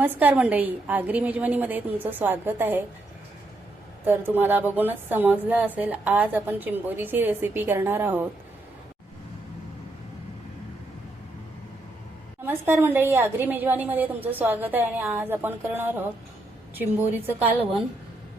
नमस्कार मंडळी. आगरी मेजवानीमध्ये तुमचं स्वागत आहे. तर तुम्हाला बघूनच समजलं असेल आज आपण चिंबोरीची रेसिपी करणार आहोत. नमस्कार मंडळी. आगरी मेजवानीमध्ये तुमचं स्वागत आहे आणि आज आपण करणार आहोत चिंबोरीचं कालवण.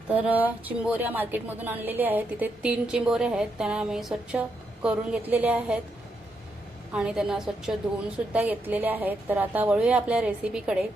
तर चिंबोऱ्या मार्केटमधून आणलेल्या आहेत. तिथे तीन चिंबोऱ्या आहेत. त्यांना आम्ही स्वच्छ करून घेतलेल्या आहेत. आणि त्यांना स्वच्छ धुवून सुद्धा घेतलेले आहेत. तर आता वळूया आपल्या रेसिपीकडे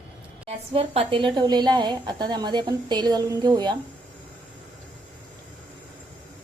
गॅसवर पातेलं ठेवलेलं आहे. आता त्यामध्ये आपण तेल घालून घेऊया.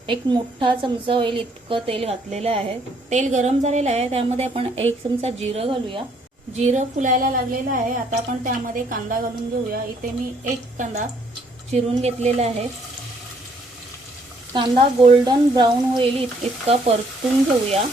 एक मोठा चमचा होईल इतकं तेल घातलेलं आहे. तेल गरम झालेलं आहे. त्यामध्ये आपण एक चमचा जिरं घालूया. जिरं फुलायला लागलेलं आहे. आता आपण त्यामध्ये कांदा घालून घेऊया. इथे मी एक कांदा चिरून घेतलेला आहे. कांदा गोल्डन ब्राऊन होईल इतका परतून घेऊया.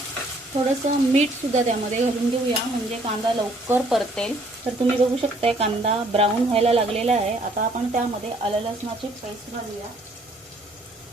थोडंसं मीठसुद्धा त्यामध्ये घालून घेऊया. म्हणजे कांदा लवकर परतेल. तर तुम्ही बघू शकताय कांदा ब्राऊन व्हायला लागलेला आहे. आता आपण त्यामध्ये आलं लसणाची पेस्ट घालूया.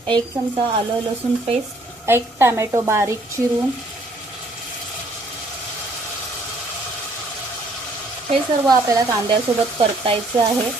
एक चमचा आलं लसूण पेस्ट एक टॅमॅटो बारीक चिरून. हे सर्व आपल्याला कांद्यासोबत परतायचं आहे.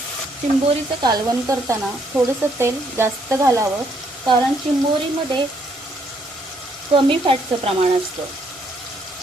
चिंबोरीचं कालवण करताना थोडंसं तेल जास्त घालावं कारण चिंबोरीमध्ये कमी फॅटचं प्रमाण असतं.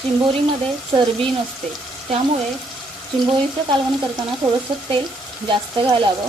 चिंबोरीमध्ये चरबी नसते. त्यामुळे चिंबोरीचं कालवण करताना थोडंसं तेल जास्त घालावं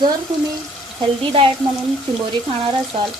जर तुम्ही हेल्दी डाएट म्हणून चिंबोरी खाणार असाल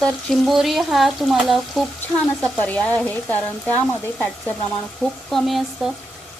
तर चिंबोरी हा तुम्हाला खूप छान असा पर्याय आहे कारण त्यामध्ये फॅटचं प्रमाण खूप कमी असतं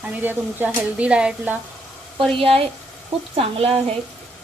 आणि त्या तुमच्या हेल्दी डाएटला पर्याय खूप चांगला आहे.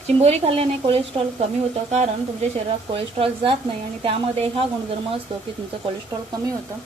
चिंबोरी खाल्ल्याने कोलेस्ट्रॉल कमी होतं कारण तुमच्या शरीरात कोलेस्ट्रॉल जात नाही आणि त्यामध्ये हा गुणधर्म असतो की तुमचं कोलेस्ट्रॉल कमी होतं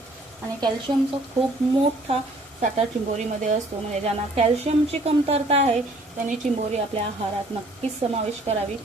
आणि कॅल्शियमचा खूप मोठा साठा चिंबोरीमध्ये असतो. म्हणजे ज्यांना कॅल्शियमची कमतरता आहे त्यांनी चिंबोरी आपल्या आहारात नक्कीच समावेश करावी.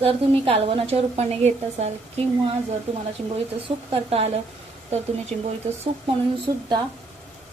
जर तुम्ही कालवनाच्या रूपाने घेत असाल किंवा जर तुम्हाला चिंबोरीचं सूप करता आलं तर तुम्ही चिंबोरीचं सूप म्हणून सुद्धा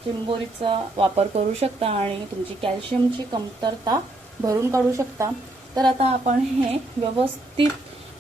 चिंबोरीचा वापर करू शकता आणि तुमची कॅल्शियमची कमतरता भरून काढू शकता. तर आता आपण हे व्यवस्थित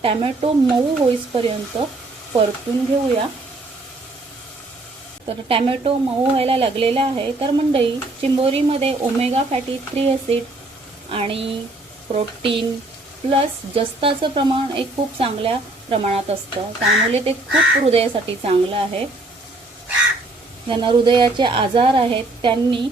टॅमॅटो मऊ होईसपर्यंत परतून घेऊया. तर टॅमॅटो मऊ व्हायला लागलेला आहे. तर मंडई चिंबोरीमध्ये ओमेगा फॅटी थ्री ॲसिड आणि प्रोटीन प्लस जस्ताचं प्रमाण एक खूप चांगल्या प्रमाणात असतं. त्यामुळे ते खूप हृदयासाठी चांगलं आहे. ज्यांना हृदयाचे आजार आहेत त्यांनी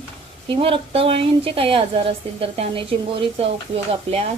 किंवा रक्तवाहिनींचे काही आजार असतील तर त्याने चिंबोरीचा उपयोग आपल्या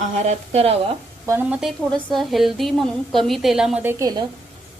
आहारात करावा. पण मग ते थोडंसं हेल्दी म्हणून कमी तेलामध्ये केलं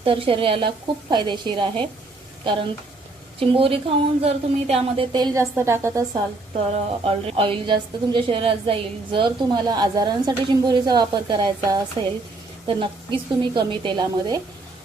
तर शरीराला खूप फायदेशीर आहे. कारण चिंबोरी खाऊन जर तुम्ही त्यामध्ये तेल जास्त टाकत असाल तर ऑलरेडी ऑइल जास्त तुमच्या शरीरात जाईल. जर तुम्हाला आजारांसाठी चिंबोरीचा वापर करायचा असेल तर नक्कीच तुम्ही कमी तेलामध्ये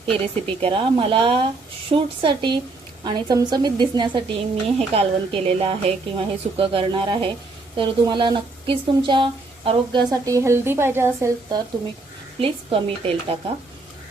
ही रेसिपी करा. मला शूटसाठी आणि चमचमीत दिसण्यासाठी मी हे कालवण केलेलं आहे किंवा हे सुकं करणार आहे. तर तुम्हाला नक्कीच तुमच्या आरोग्यासाठी हेल्दी पाहिजे असेल तर तुम्ही प्लीज कमी तेल टाका.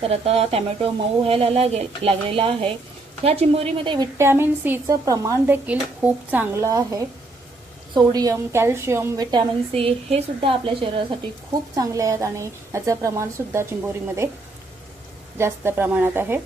तर आता टॅमॅटो मऊ व्हायला लागेल लागलेला आहे. ह्या चिंबोरीमध्ये विटॅमिन सीचं प्रमाण देखील खूप चांगलं आहे. सोडियम कॅल्शियम विटॅमिन सी हे सुद्धा आपल्या शरीरासाठी खूप चांगले आहेत आणि याचं प्रमाण सुद्धा चिंबोरीमध्ये जास्त प्रमाणात आहे.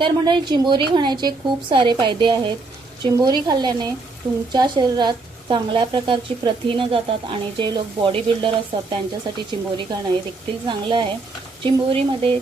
तर मंडळी चिंबोरी खाण्याचे खूप सारे फायदे आहेत. चिंबोरी खाल्ल्याने तुमच्या शरीरात चांगल्या प्रकारची प्रथिनं जातात आणि जे लोक बॉडी बिल्डर असतात त्यांच्यासाठी चिंबोरी खाणं हे देखील चांगलं आहे. चिंबोरीमध्ये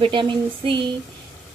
विटॅमिन सी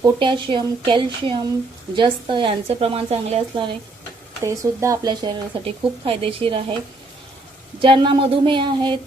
पोटॅशियम कॅल्शियम जास्त यांचं प्रमाण चांगले असल्याने ते सुद्धा आपल्या शरीरासाठी खूप फायदेशीर आहे. ज्यांना मधुमेह आहेत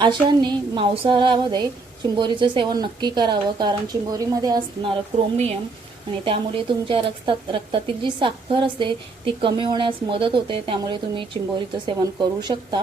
अशांनी मांसाहारामध्ये चिंबोरीचं सेवन नक्की करावं कारण चिंबोरीमध्ये असणारं क्रोमियम आणि त्यामुळे तुमच्या रक्तात रक्तातील जी साखर असते ती कमी होण्यास मदत होते त्यामुळे तुम्ही चिंबोरीचं सेवन करू शकता.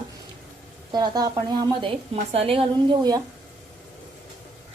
तर आता आपण ह्यामध्ये मसाले घालून घेऊया.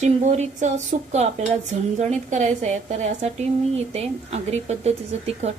चिंबोरीचं सुक्क आपल्याला झणझणीत करायचं आहे तर यासाठी मी इथे आगरी पद्धतीचं तिखट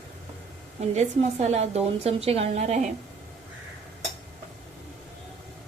म्हणजेच मसाला दोन चमचे घालणार आहे.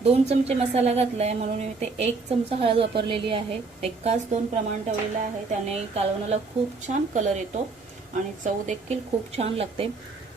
दोन चमचे मसाला घातलाय म्हणून मी इथे एक चमचा हळद वापरलेली आहे. एकाच दोन प्रमाण ठेवलेलं आहे त्याने कालवणाला खूप छान कलर येतो आणि चव देखील खूप छान लागते.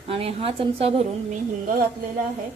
आणि हा चमचा भरून मी हिंग घातलेला आहे.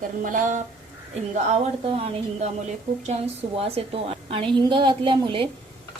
कारण मला हिंग आवडतं आणि हिंगामुळे खूप छान सुवास येतो. आणि हिंग घातल्यामुळे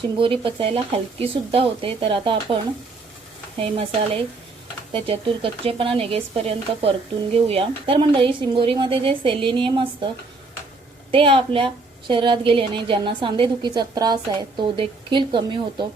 चिंबोरी पचायला हलकीसुद्धा होते. तर आता आपण हे मसाले त्याच्यातून कच्चेपणा निघेसपर्यंत परतून घेऊया. तर मंडळी शिंबोरीमध्ये जे सेलिनियम असतं ते आपल्या शरीरात गेल्याने ज्यांना सांधेदुखीचा त्रास आहे तो देखील कमी होतो.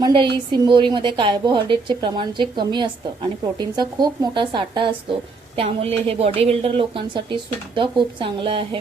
मंडळी सिंबोरीमध्ये कार्बोहायड्रेटचे प्रमाण जे कमी असतं आणि प्रोटीनचा खूप मोठा साठा असतो त्यामुळे हे बॉडी बिल्डर लोकांसाठी सुद्धा खूप चांगलं आहे.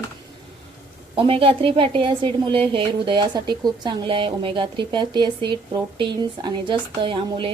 ओमेगा थ्री फॅटी ॲसिडमुळे हे हृदयासाठी खूप चांगलं आहे. Omega three fatty acid proteins आणि जास्त यामुळे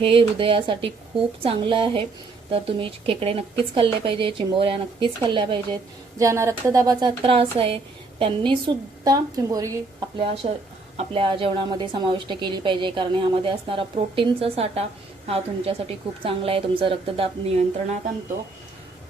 हे हृदयासाठी खूप चांगलं आहे. तर तुम्ही खेकडे नक्कीच खाल्ले पाहिजे चिंबोऱ्या नक्कीच खाल्ल्या पाहिजेत. ज्यांना रक्तदाबाचा त्रास आहे त्यांनीसुद्धा चिंबोरी आपल्या श आपल्या जेवणामध्ये समाविष्ट केली पाहिजे. कारण यामध्ये असणारा प्रोटीनचा साठा हा तुमच्यासाठी खूप चांगला आहे. तुमचा रक्तदाब नियंत्रणात आणतो.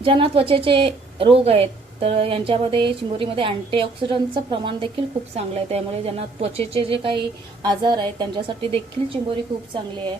ज्यांना त्वचेचे रोग आहेत तर यांच्यामध्ये चिंबोरीमध्ये अँटीऑक्सिडंटचं प्रमाण देखील खूप चांगलं आहे. त्यामुळे ज्यांना त्वचेचे जे काही आजार आहेत त्यांच्यासाठी देखील चिंबोरी खूप चांगली आहे.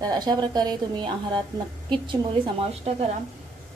तर अशा प्रकारे तुम्ही आहारात नक्कीच चिंबोरी समाविष्ट करा.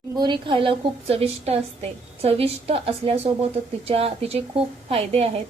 चिंबोरी खायला खूप चविष्ट असते. चविष्ट असल्यासोबत तिच्या तिचे खूप फायदे आहेत.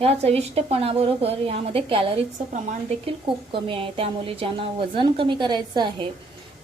या चविष्टपणाबरोबर यामध्ये कॅलरीजचं प्रमाण देखील खूप कमी आहे. त्यामुळे ज्यांना वजन कमी करायचं आहे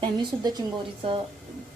त्यांनीसुद्धा चिंबोरीचं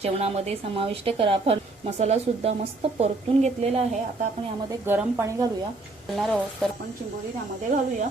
जेवणामध्ये समाविष्ट करा. पण मसाला सुद्धा मस्त परतून घेतलेला आहे. आता आपण यामध्ये गरम पाणी घालूया. घालणार आहोत तर आपण चिंबोरी त्यामध्ये घालूया.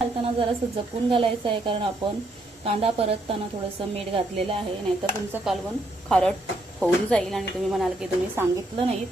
घालताना जरासं जपून घालायचं आहे कारण आपण कांदा परतताना थोडंसं मीठ घातलेलं आहे. नाहीतर तुमचं कालवण खारट होऊन जाईल आणि तुम्ही म्हणाल की तुम्ही सांगितलं नाहीत.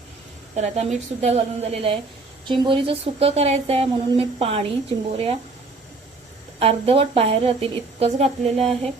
तर आता मीठ सुद्धा घालून झालेलं आहे. चिंबोरीचं सुकं करायचं आहे म्हणून मी पाणी चिंबोऱ्या अर्धवट बाहेर राहतील इतकंच घातलेलं आहे.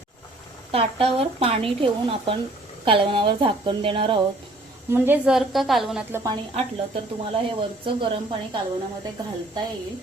ताटावर पाणी ठेवून आपण कालवणावर झाकण देणार आहोत. म्हणजे जर का कालवणातलं पाणी आटलं तर तुम्हाला हे वरचं गरम पाणी कालवणामध्ये घालता येईल.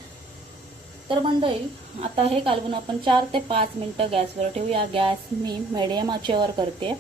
तर मंडळी आता हे कालवण आपण चार ते पाच मिनटं गॅसवर ठेवूया. गॅस मी मिडियम आचेवर करते.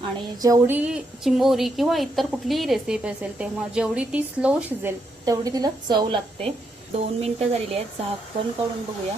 आणि जेवढी चिंबोरी किंवा इतर कुठलीही रेसिपी असेल तेव्हा जेवढी ती स्लो शिजेल तेवढी तिला चव लागते. दोन मिनटं झालेली आहेत झाकण काढून बघूया.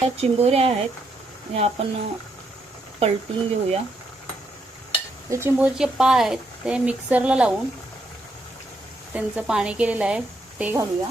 त्या चिंबोऱ्या आहेत ह्या आपण पलटून घेऊया. ते चिंबोरीचे पाय आहेत ते मिक्सरला लावून त्यांचं पाणी केलेलं आहे ते घालूया.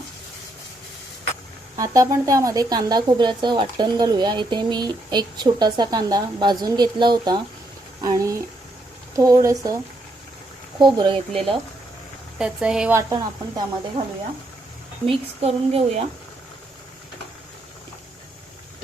आता आपण त्यामध्ये कांदा खोबऱ्याचं वाटण घालूया. इथे मी एक छोटासा कांदा भाजून घेतला होता. आणि थोडंसं खोबरं घेतलेलं. त्याचं हे वाटण आपण त्यामध्ये घालूया. मिक्स करून घेऊया.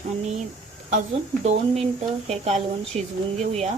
आणि अजून दोन मिनटं हे कालवण शिजवून घेऊया.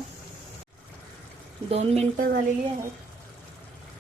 दोन मिनटं झालेली आहेत.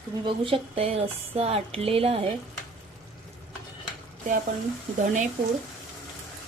तुम्ही बघू शकताय रस्सा आटलेला आहे. ते आपण धणेपूड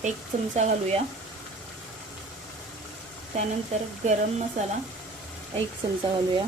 एक चमचा घालूया. त्यानंतर गरम मसाला एक चमचा घालूया.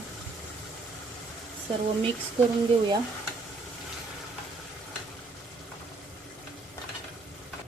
सर्व मिक्स करून घेऊया.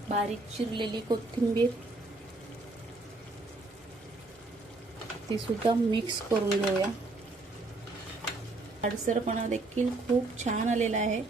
बारीक चिरलेली कोथिंबीर ती सुद्धा मिक्स करून घेऊया. अडसरपणा देखील खूप छान आलेला आहे.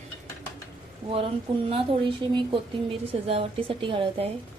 वरून पुन्हा थोडीशी मी कोथिंबीर सजावटीसाठी घालत आहे.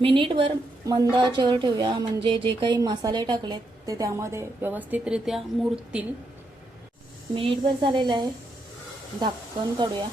मिनिटभर मंद आचेवर ठेवूया. म्हणजे जे काही मसाले टाकलेत ते त्यामध्ये व्यवस्थितरित्या मुरतील. मिनिटभर झालेलं आहे. झाकण काढूया.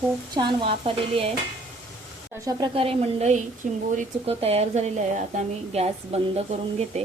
खूप छान वाफ आलेली आहे. अशा प्रकारे मंडई चिंबोरी चुकं तयार झालेलं आहे. आता मी गॅस बंद करून घेते.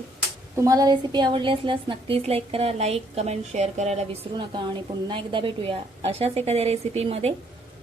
तुम्हाला रेसिपी आवडली असल्यास नक्कीच लाईक करा लाईक कमेंट शेअर करायला विसरू नका आणि पुन्हा एकदा भेटूया अशाच एखाद्या रेसिपीमध्ये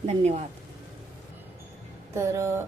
धन्यवाद. तर